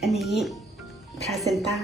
อันนี้พาเซนต้า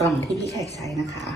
กล่องที่พี่แขกใช้นะคะ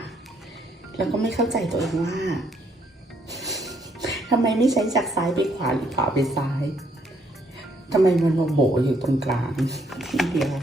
แล้วก็ไม่เข้าใจตัวเองว่าทำไมไม่ใช้จากซ้ายไปขวาหรือขวาไปซ้ายทำไมมันมาโบอยู่ตรงกลางที่เดียวไง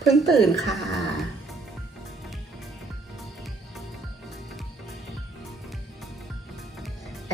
เพิ่งตื่นค่ะ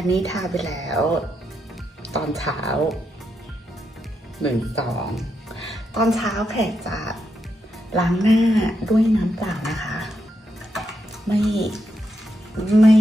อันนี้ทาไปแล้ว ตอนเช้าหนึ่งสองตอนเช้าแขกจะล้างหน้าด้วยน้ำเปล่านะคะ ไม่ไม่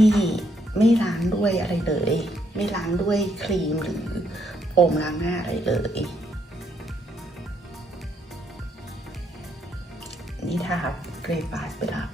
ไม่ล้างด้วยอะไรเลย ไม่ล้างด้วยครีมหรือโฟมล้างหน้าอะไรเลยนี่ทาเกรฟาสไปแล้ว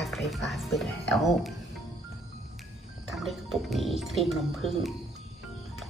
าเกรฟาสไปแล้วทำด้วยกระปุกนี้ครีมนมผึ้ง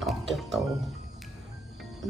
ของเกียวโต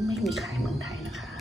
ไม่มีขายเมืองไทยนะคะ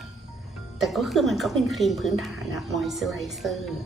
แต่ก็คือมันก็เป็นครีมพื้นฐานอะมอยเจอไรเซอร์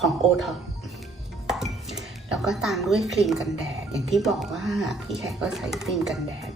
ของโอท็อปแล้วก็ตามด้วยครีมกันแดด อย่างที่บอกว่าพี่แขกก็ใช้ครีมกันแดด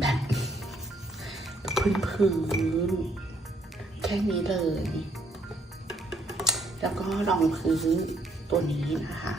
แบบพื้นพื้น ค่นี้เลย แล้วก็รองพื้นตัวนี้นะคะ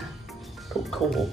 ถูกถูก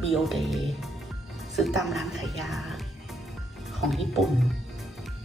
บิโอเดซื้อตามร้านขายยาของญี่ปุ่น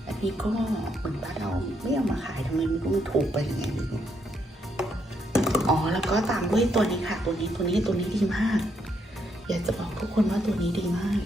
อันนี้ก็เหมือนบ้านเราไม่เอามาขายทำไมไม่รู้มันถูกไปยังไงไม่รู้อ๋อ แล้วก็ตามด้วยตัวนี้ค่ะ ตัวนี้ตัวนี้ตัวนี้ดีมาก อยากจะบอกทุกคนว่าตัวนี้ดีมาก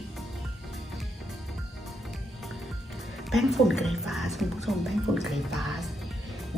ป้งฝุ่นเกรฟาสคุณผู้ชมแป้งฝุ่นเกรฟาส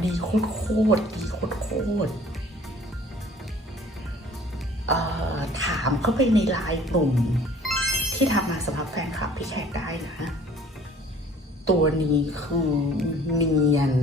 ดีโคตรโคตรดีโคตรโคตรเอ่อถามเข้าไปในไลน์กลุ่มที่ทำมาสำหรับแฟนคลับพี่แขกได้นะ ตัวนี้คือเนียน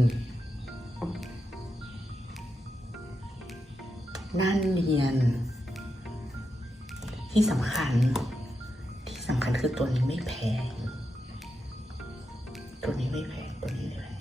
นั่นเนียน ที่สำคัญ ที่สำคัญคือตัวนี้ไม่แพง ตัวนี้ไม่แพงตัวนี้ไม่แพง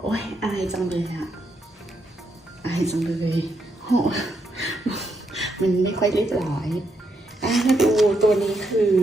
โอ้ยอายจังเลยอะอายจังเลยโหมันไม่ค่อยเรียบร้อยอะมาดูตัวนี้คือ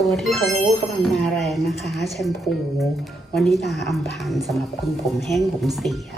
ตัวที่เขากำลังมาแรงนะคะ แชมพูวานิลาอัมพันสำหรับคนผมแห้งผมเสีย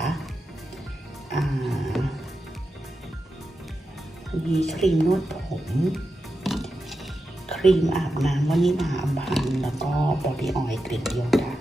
อ่ามีครีมนวดผม ครีมอาบน้ำวานิลาอัมพันธ์แล้วก็บอดี้ออยล์กลิ่นเดียวกัน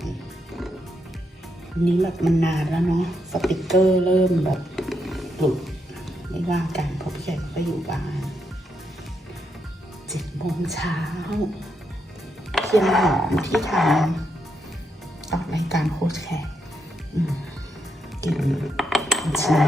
อันนี้แบบมันนานแล้วเนาะสติกเกอร์เริ่มแบบหลุดไม่ว่ากันเพราะพี่แขกก็อยู่บ้านเจ็ดโมงเช้าเทียนหอมที่ทำออกรายการโค้ชแขกกินชิ้น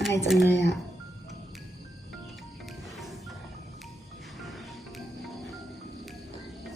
อายจังเลยอะ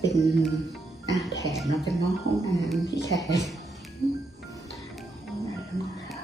เป็นอะแถมแล้วกันเนาะห้องน้ำพี่แขกห้องน้ำนะคะ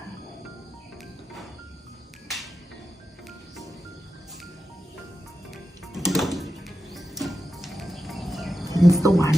เป็นสวน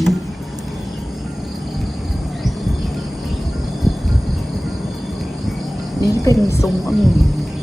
นี่เป็นซุ้มองุ่น